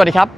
วัสดีครับ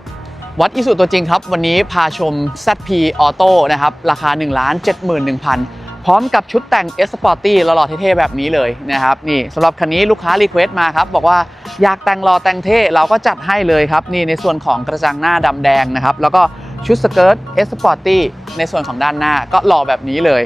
วัดอิสุตัวจริงครับ วันนี้พาชม ZP Auto นะครับ ราคา 1 7 1 0 0 0 พร้อมกับชุดแต่ง S Sporty หล่อๆเท่ๆแบบนี้เลยนะครับ นี่สำหรับคันนี้ลูกค้ารีเควสต์มาครับ บอกว่าอยากแต่งหล่อแต่งเท่เราก็จัดให้เลยครับ นี่ในส่วนของกระจังหน้าดำแดงนะครับ แล้วก็ชุดสเกิร์ต S Sporty ในส่วนของด้านหน้าก็หล่อแบบนี้เลย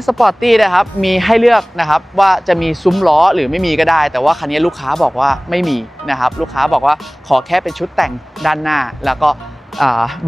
S Sporty นะครับมีให้เลือกนะครับว่าจะมีซุ้มล้อหรือไม่มีก็ได้ แต่ว่าคันนี้ลูกค้าบอกว่าไม่มีนะครับลูกค้าบอกว่าขอแค่เป็นชุดแต่งด้านหน้า แล้วก็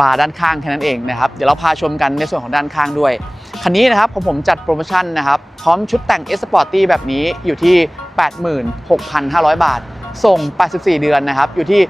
บาร์ด้านข้างแค่นั้นเองนะครับเดี๋ยวเราพาชมกันในส่วนของด้านข้างด้วยคันนี้นะครับของผมจัดโปรโมชั่นนะครับพร้อมชุดแต่ง S p o r t y แบบนี้อยู่ที่ 86,500 บาท ส่ง 84 เดือนนะครับอยู่ที่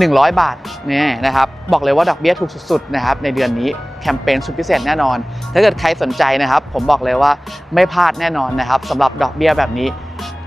100 บาทนี่นะครับบอกเลยว่าดอกเบี้ยถูกสุดๆนะครับในเดือนนี้แคมเปญสุดพิเศษแน่นอน ถ้าเกิดใครสนใจนะครับ ผมบอกเลยว่าไม่พลาดแน่นอนนะครับสำหรับดอกเบี้ยแบบนี้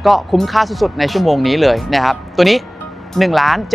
ก็คุ้มค่าสุดๆในชั่วโมงนี้เลยนะครับตัวนี้1ล้าน7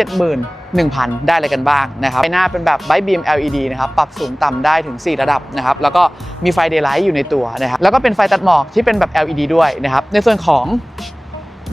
1,000 ได้อะไรกันบ้างนะครับไฟหน้าเป็นแบบไบบีม LED นะครับปรับสูงต่ำได้ถึง 4 ระดับนะครับแล้วก็มีไฟเดย์ไลท์อยู่ในตัวนะครับแล้วก็เป็นไฟตัดหมอกที่เป็นแบบ LED ด้วยนะครับในส่วนของ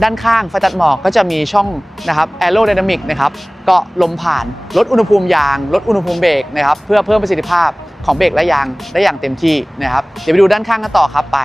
ด้านข้างไฟตัดหมอกก็จะมีช่องนะครับแอโรไดนามิกนะครับก็ลมผ่านลดอุณหภูมิยาง ลดอุณหภูมิเบรกนะครับเพื่อเพิ่มประสิทธิภาพของเบรกและยางได้อย่างเต็มที่นะครับเดี๋ยวไปดูด้านข้างกันต่อครับไป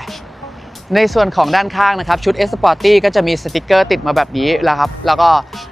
ในส่วนของด้านข้างนะครับชุด S Sporty ก็จะมีสติกเกอร์ติดมาแบบนี้แล้วครับแล้วก็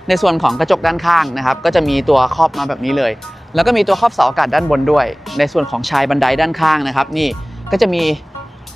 ในส่วนของกระจกด้านข้างนะครับก็จะมีตัวครอบมาแบบนี้เลย แล้วก็มีตัวครอบเสาอากาศด้านบนด้วย ในส่วนของชายบันไดด้านข้างนะครับนี่ก็จะมี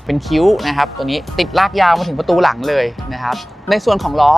เป็นคิ้วนะครับ ตัวนี้ติดลากยาวมาถึงประตูหลังเลยนะครับ ในส่วนของล้อ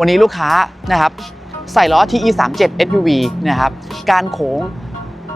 วันนี้ลูกค้านะครับ ใส่ล้อ TE 3 7 SUV นะครับ การโค้ง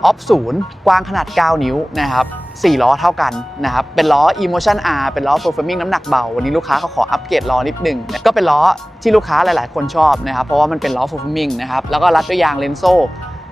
ออฟศูนย์กว้างขนาด 9 นิ้วนะครับ4ล้อเท่ากันนะครับ เป็นล้อ Emotion R เป็นล้อ Performing น้ำหนักเบา วันนี้ลูกค้าเขาขออัปเกรดล้อนิดหนึ่ง ก็เป็นล้อที่ลูกค้าหลาย ๆ คนชอบนะครับ เพราะว่ามันเป็นล้อ Performing นะครับ แล้วก็รัดด้วยยางเลนโซ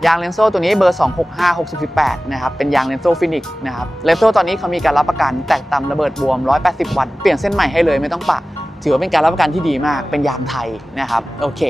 ยางเลนโซ่ตัวนี้เบอร์ 265 68นะครับ เป็นยางเลนโซ่ฟินิกนะครับ เลนโซ่ตอนนี้เขามีการรับประกันแตกต่ำระเบิดบวม 180 วันเปลี่ยนเส้นใหม่ให้เลยไม่ต้องปะ ถือว่าเป็นการรับประกันที่ดีมาก เป็นยางไทยนะครับ โอเค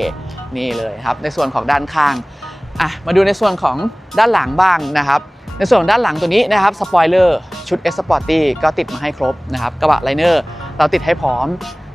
นี่เลยครับ ในส่วนของด้านข้าง อะ มาดูในส่วนของด้านหลังบ้างนะครับ ในส่วนของด้านหลังตัวนี้นะครับสปอยเลอร์ชุด S Sporty ก็ติดมาให้ครบนะครับ กระบะไลเนอร์เราติดให้พร้อม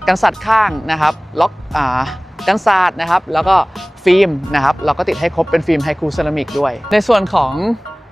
กันสัดข้างนะครับ ล็อก อ่า กันศาสตร์นะครับ แล้วก็ฟิล์มนะครับ เราก็ติดให้ครบเป็นฟิล์มไฮคูเซรามิกด้วย ในส่วนของ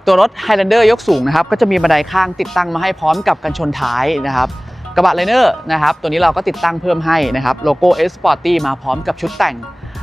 ตัวรถ Highlander ยกสูงนะครับก็จะมีบันไดข้างติดตั้งมาให้พร้อมกับกันชนท้ายนะครับกระบะไลเนอร์นะครับตัวนี้เราก็ติดตั้งเพิ่มให้นะครับโลโก้ S Sporty มาพร้อมกับชุดแต่ง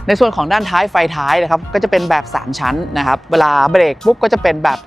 ในส่วนของด้านท้ายไฟท้ายนะครับก็จะเป็นแบบ 3 ชั้นนะครับเวลาเบรกปุ๊บก็จะเป็นแบบ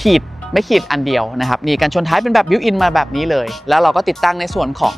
ขีดไม่ขีดอันเดียวนะครับนี่กันชนท้ายเป็นแบบบิวอินมาแบบนี้เลย แล้วเราก็ติดตั้งในส่วนของ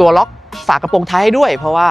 ตัวล็อกฝากระโปรงท้ายให้ด้วย เพราะว่า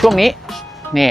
ช่วงนี้นี่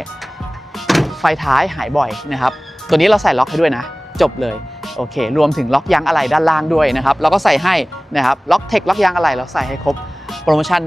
ไฟท้ายหายบ่อยนะครับ ตัวนี้เราใส่ล็อกให้ด้วยนะ จบเลยโอเค รวมถึงล็อกยางอะไหล่ด้านล่างด้วยนะครับเราก็ใส่ให้นะครับล็อกเทคล็อกยางอะไหล่เราใส่ให้ครบโปรโมชั่น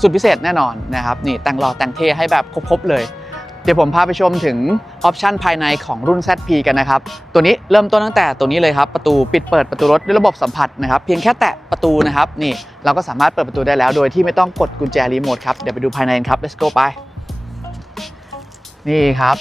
สุดพิเศษแน่นอนนะครับนี่แต่งหล่อแต่งเท่ให้แบบครบๆเลย เดี๋ยวผมพาไปชมถึงออปชันภายในของรุ่น ZP กันนะครับ ตัวนี้เริ่มต้นตั้งแต่ตัวนี้เลยครับ ประตูปิดเปิดประตูรถด้วยระบบสัมผัสนะครับ เพียงแค่แตะประตูนะครับนี่เราก็สามารถเปิดประตูได้แล้วโดยที่ไม่ต้องกดกุญแจรีโมทครับเดี๋ยวไปดูภายในกันครับ let's go ไป นี่ครับ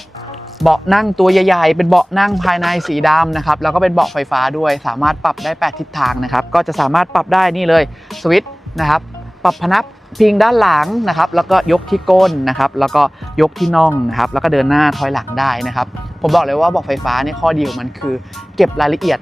เบาะนั่งตัวใหญ่ๆ เป็นเบาะนั่งภายในสีดำนะครับ แล้วก็เป็นเบาะไฟฟ้าด้วย สามารถปรับได้ 8 ทิศทางนะครับ ก็จะสามารถปรับได้นี่เลยสวิตช์นะครับ ปรับพนักพิงด้านหลังนะครับ แล้วก็ยกที่ก้นนะครับ แล้วก็ยกที่น่องนะครับ แล้วก็เดินหน้าถอยหลังได้นะครับ ผมบอกเลยว่าเบาะไฟฟ้าเนี่ยข้อดีของมันคือ เก็บรายละเอียด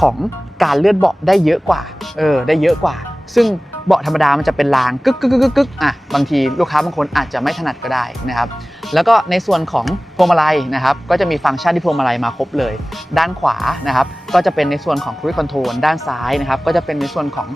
ของการเลื่อนเบาะได้เยอะกว่า เออ ได้เยอะกว่า ซึ่ง เบาะธรรมดามันจะเป็นรางกึกกึกกึกกึกกึกอะบางทีลูกค้าบางคนอาจจะไม่ถนัดก็ได้นะครับ แล้วก็ในส่วนของพวงมาลัยนะครับ ก็จะมีฟังก์ชันที่พวงมาลัยมาครบเลย ด้านขวานะครับ ก็จะเป็นในส่วนของ Cruise Control ด้านซ้ายนะครับ ก็จะเป็นในส่วนของ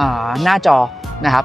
อหน้าจอนะครับ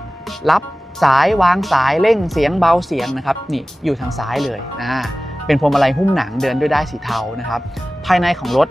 รับสายวางสายเร่งเสียงเบาเสียงนะครับนี่อยู่ทางซ้ายเลยอ่าเป็นพวงมาลัยหุ้มหนังเดินด้วยได้สีเทานะครับ ภายในของรถ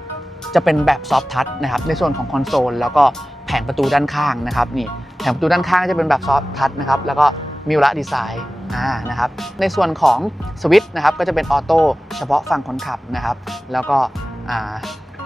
จะเป็นแบบซอฟทัชนะครับในส่วนของคอนโซลแล้วก็แผงประตูด้านข้างนะครับนี่ แผงประตูด้านข้างจะเป็นแบบซอฟทัชนะครับแล้วก็มิวระดีไซน์อ่านะครับในส่วนของสวิตช์นะครับก็จะเป็นออโต้เฉพาะฝั่งคนขับนะครับ แล้วก็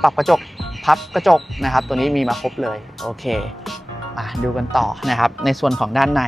ปรับกระจกพับกระจกนะครับ ตัวนี้มีมาครบเลยโอเคอะดูกันต่อนะครับ ในส่วนของด้านใน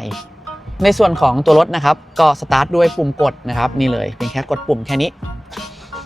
ในส่วนของตัวรถนะครับ ก็สตาร์ทด้วยปุ่มกดนะครับนี่เลยเป็นแค่กดปุ่มแค่นี้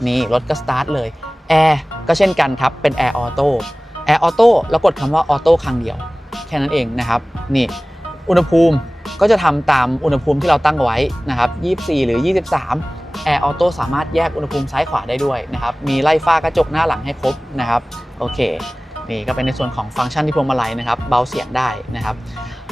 นี่รถก็สตาร์ทเลยแอร์ก็เช่นกันครับเป็นแอร์ออโต้แอร์ออโต้แล้วกดคำว่าออโต้ครั้งเดียว แค่นั้นเองนะครับนี่อุณหภูมิก็จะทำตามอุณหภูมิที่เราตั้งไว้นะครับ 24 หรือ 23แอร์ออโต้สามารถแยกอุณหภูมิซ้ายขวาได้ด้วยนะครับ มีไล่ฝ้ากระจกหน้าหลังให้ครบนะครับ โอเค นี่ก็เป็นในส่วนของฟังก์ชันที่พวงมาลัยนะครับ เบาเสียงได้นะครับ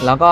แล้วก็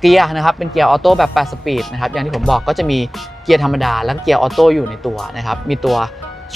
เกียร์นะครับ เป็นเกียร์ออโต้แบบ 8 สปีดนะครับ อย่างที่ผมบอกก็จะมีเกียร์ธรรมดา แล้วเกียร์ออโต้อยู่ในตัวนะครับ มีตัว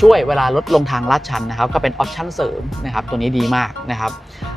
ช่วยเวลารถลงทางลาดชันนะครับ ก็เป็นออปชั่นเสริมนะครับ ตัวนี้ดีมากนะครับ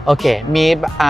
โอเค มี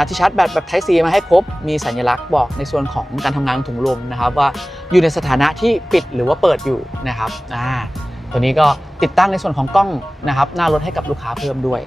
ที่ชาร์จแบตแบบ Type C มาให้ครบ มีสัญลักษณ์บอกในส่วนของการทำงานถุงลมนะครับ ว่าอยู่ในสถานะที่ปิดหรือว่าเปิดอยู่นะครับอ่าตัวนี้ก็ติดตั้งในส่วนของกล้องนะครับหน้ารถให้กับลูกค้าเพิ่มด้วย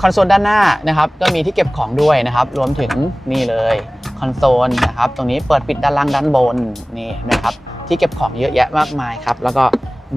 คอนโซลด้านหน้านะครับก็มีที่เก็บของด้วยนะครับ รวมถึงนี่เลยคอนโซลนะครับตรงนี้เปิดปิดด้านล่างด้านบนนี่นะครับ ที่เก็บของเยอะแยะมากมายครับ แล้วก็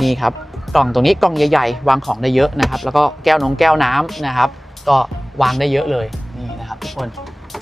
นี่ครับ กล่องตรงนี้กล่องใหญ่ๆ วางของได้เยอะนะครับ แล้วก็แก้วนงแก้วน้ำนะครับ ก็วางได้เยอะเลยนี่นะครับ ทุกคน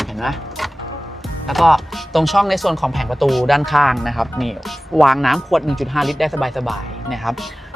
เห็นไหมแล้วก็ตรงช่องในส่วนของแผงประตูด้านข้างนะครับนี่วางน้ำขวด 1.5 ลิตรได้สบายๆนะครับ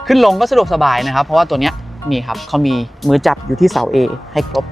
ขึ้นลงก็สะดวกสบายนะครับ เพราะว่าตัวเนี้ยนี่ครับเขามีมือจับอยู่ที่เสา A ให้ครบ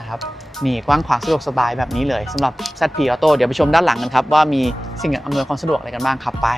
นะครับนี่กว้างขวางสะดวกสบายแบบนี้เลยสำหรับ ZP Auto เดี๋ยวไปชมด้านหลังกันครับว่ามีสิ่งอำนวยความสะดวกอะไรกันบ้างครับไป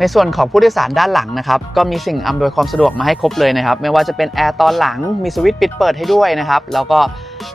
ในส่วนของผู้โดยสารด้านหลังนะครับก็มีสิ่งอำนวยความสะดวกมาให้ครบเลยนะครับไม่ว่าจะเป็นแอร์ตอนหลังมีสวิตช์ปิดเปิดให้ด้วยนะครับแล้วก็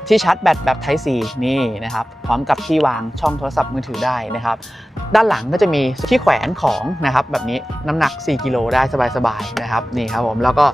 ที่ชาร์จแบตแบบ Type C นี่นะครับพร้อมกับที่วางช่องโทรศัพท์มือถือได้นะครับด้านหลังก็จะมีที่แขวนของนะครับแบบนี้น้ำหนัก 4 กิโลได้สบายๆนะครับนี่ครับผมแล้วก็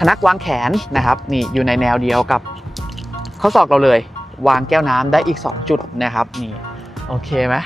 พนักวางแขนนะครับนี่อยู่ในแนวเดียวกับข้อศอกเราเลย วางแก้วน้ำได้อีก 2 จุดนะครับนี่โอเคไหม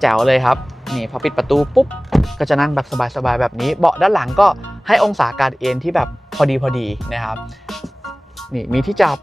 แจ๋วเลยครับ นี่พอปิดประตูปุ๊บก็จะนั่งแบบสบายๆแบบนี้ เบาะด้านหลังก็ให้องศาการเอนที่แบบพอดีพอดีนะครับนี่มีที่จับ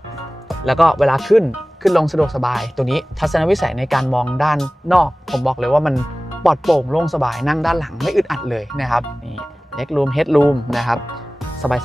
แล้วก็เวลาขึ้นขึ้นลงสะดวกสบาย ตัวนี้ทัศนวิสัยในการมองด้านนอก ผมบอกเลยว่ามันปลอดโปร่งโล่งสบายนั่งด้านหลังไม่อึดอัดเลยนะครับนี่เล็กรูมเฮดรูมนะครับ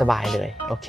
สบายๆเลยโอเค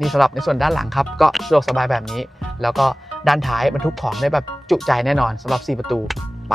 นี่สำหรับในส่วนด้านหลังครับ ก็สะดวกสบายแบบนี้ แล้วก็ด้านท้ายบรรทุกของได้แบบจุใจแน่นอนสำหรับ 4 ประตู ไป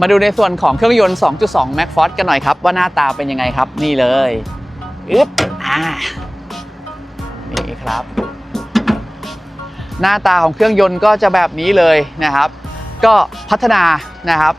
มาดูในส่วนของเครื่องยนต์ 2.2 m a c f o r กันหน่อยครับ ว่าหน้าตาเป็นยังไงครับ นี่เลยอึ๊บอ่านี่ครับ หน้าตาของเครื่องยนต์ก็จะแบบนี้เลยนะครับ ก็พัฒนานะครับ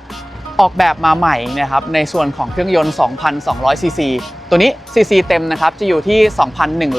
ออกแบบมาใหม่นะครับในส่วนของเครื่องยนต์ 2,200 ซีซี ตัวนี้ซีซีเต็มนะครับจะอยู่ที่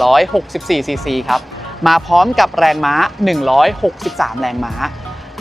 2,164 ซีซีครับ มาพร้อมกับแรงม้า 163 แรงม้า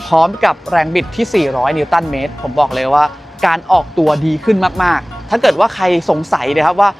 พร้อมกับแรงบิดที่ 400 นิวตันเมตร ผมบอกเลยว่าการออกตัวดีขึ้นมากๆ ถ้าเกิดว่าใครสงสัยนะครับว่า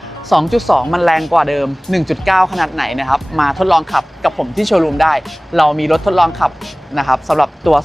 2.2 มันแรงกว่าเดิม 1.9 ขนาดไหนนะครับ มาทดลองขับกับผมที่โชว์รูมได้ เรามีรถทดลองขับนะครับสำหรับตัว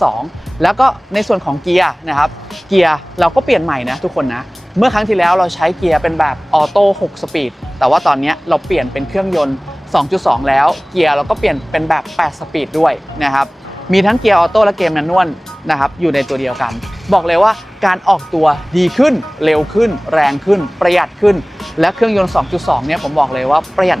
2.2 แล้วก็ในส่วนของเกียร์นะครับ เกียร์เราก็เปลี่ยนใหม่นะทุกคนนะ เมื่อครั้งที่แล้วเราใช้เกียร์เป็นแบบออโต้ 6 สปีด แต่ว่าตอนนี้เราเปลี่ยนเป็นเครื่องยนต์ 2.2 แล้ว เกียร์เราก็เปลี่ยนเป็นแบบ 8 สปีดด้วยนะครับ มีทั้งเกียร์ออโต้และเกมแมนนวลนะครับอยู่ในตัวเดียวกัน บอกเลยว่าการออกตัวดีขึ้นเร็วขึ้น แรงขึ้น ประหยัดขึ้น และเครื่องยนต์ 2.2 เนี่ยผมบอกเลยว่าประหยัด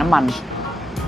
น้ำมัน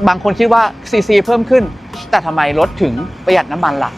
บางคนคิดว่าซีซีเพิ่มขึ้น แต่ทำไมรถถึงประหยัดน้ำมันล่ะ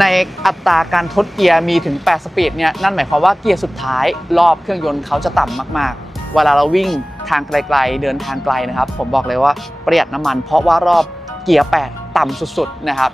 ในอัตราการทดเกียร์มีถึง 8 สปีดเนี่ยนั่นหมายความว่าเกียร์สุดท้ายรอบเครื่องยนต์เขาจะต่ำมากๆ เวลาเราวิ่งทางไกลๆ เดินทางไกลนะครับ ผมบอกเลยว่าประหยัดน้ำมัน เพราะว่ารอบเกียร์ 8 ต่ำสุดๆนะครับ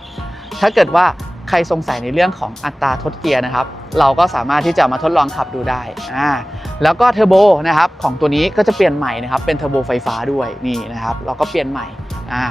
ถ้าเกิดว่าใครสงสัยในเรื่องของอัตราทดเกียร์นะครับ เราก็สามารถที่จะมาทดลองขับดูได้อ่าแล้วก็เทอร์โบนะครับของตัวนี้ก็จะเปลี่ยนใหม่นะครับเป็นเทอร์โบไฟฟ้าด้วยนี่นะครับ เราก็เปลี่ยนใหม่อ่า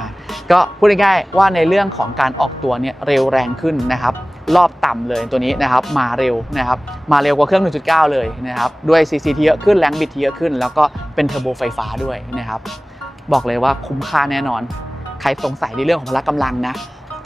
ก็พูดง่ายๆว่าในเรื่องของการออกตัวเนี่ยเร็วแรงขึ้นนะครับ รอบต่ำเลยตัวนี้นะครับ มาเร็วนะครับ มาเร็วกว่าเครื่อง 1.9 เลยนะครับ ด้วย CC ที่เยอะขึ้นแรงบิดที่เยอะขึ้น แล้วก็เป็นเทอร์โบไฟฟ้าด้วยนะครับ บอกเลยว่าคุ้มค่าแน่นอน ใครสงสัยในเรื่องของพละกำลังนะ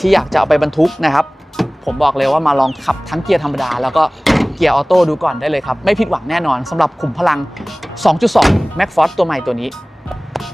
ที่อยากจะเอาไปบรรทุกนะครับ ผมบอกเลยว่ามาลองขับทั้งเกียร์ธรรมดา แล้วก็เกียร์ออโต้ดูก่อนได้เลยครับ ไม่ผิดหวังแน่นอนสำหรับขุมพลัง 2.2 m a c f o r ตัวใหม่ตัวนี้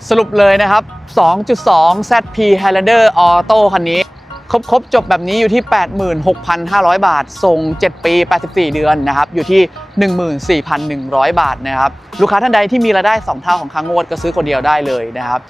สรุปเลยนะครับ 2.2 ZP Highlander Auto คันนี้ครบครบจบแบบนี้อยู่ที่ 86,500 บาท ส่ง 7 ปี 84 เดือนนะครับ อยู่ที่ 14,100 บาทนะครับ ลูกค้าท่านใดที่มีรายได้ 2 เท่าของค้างงวดก็ซื้อคนเดียวได้เลยนะครับ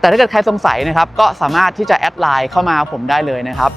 แต่ถ้าเกิดใครสงสัยนะครับก็สามารถที่จะแอดไลน์เข้ามาผมได้เลยนะครับ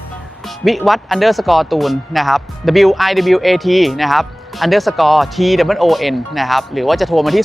วิวัฒน์ underscore ตูนนะครับ W I W A T นะครับ underscore T W O N นะครับหรือว่าจะโทรมาที่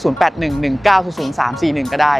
0811900341 ก็ได้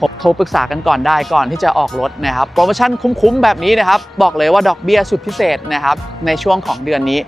ผมโทรปรึกษากันก่อนได้ก่อนที่จะออกรถนะครับโปรโมชั่นคุ้มๆแบบนี้นะครับ บอกเลยว่าดอกเบี้ยสุดพิเศษนะครับในช่วงของเดือนนี้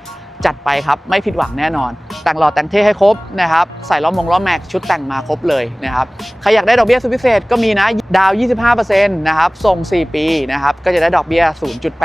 จัดไปครับไม่ผิดหวังแน่นอน แต่งหล่อแต่งเท่ให้ครบนะครับใส่ล้อมงล้อแม็กชุดแต่งมาครบเลยนะครับใครอยากได้ดอกเบี้ยสุดพิเศษก็มีนะดาว 25%นะครับส่ง 4 ปีนะครับก็จะได้ดอกเบี้ย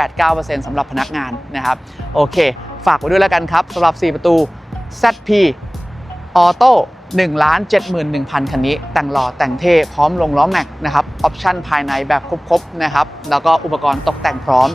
0.89%สำหรับพนักงานนะครับโอเค ฝากไว้ด้วยแล้วกันครับสำหรับ 4 ประตู ZP ออโต้1ล้าน71,000 คันนี้ แต่งหล่อแต่งเท่พร้อมลงล้อแม็กนะครับออปชั่นภายในแบบครบๆนะครับแล้วก็อุปกรณ์ตกแต่งพร้อม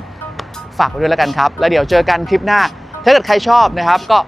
ฝากไว้ด้วยแล้วกันครับ แล้วเดี๋ยวเจอกันคลิปหน้า ถ้าเกิดใครชอบนะครับก็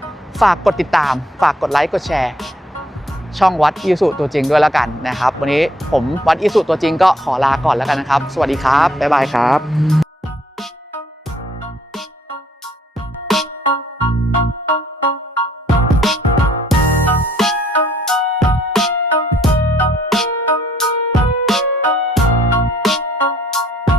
ฝากกดติดตาม ฝากกดไลค์กดแชร์ช่องวัดอิสุตัวจริงด้วยแล้วกันนะครับ วันนี้ผมวัดอิสุตัวจริงก็ขอลาก่อนแล้วกันนะครับ สวัสดีครับ บ๊ายบายครับ